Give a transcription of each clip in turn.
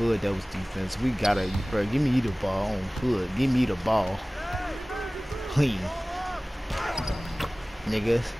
good that was defense. We gotta, bro. Give me the ball on Hood. Give me the ball. Clean, niggas.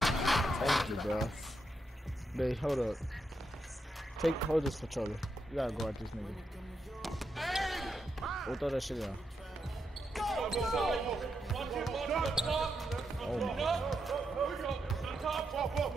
Thank you, bro. Babe, hold up. Take, hold of this controller. You gotta guard this nigga. We'll throw that shit out. Oh my.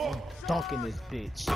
I'm dunking this bitch.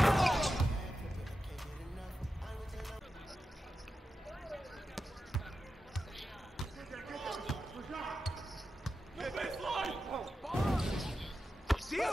I'm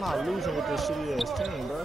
not losing with this shitty ass team, bro.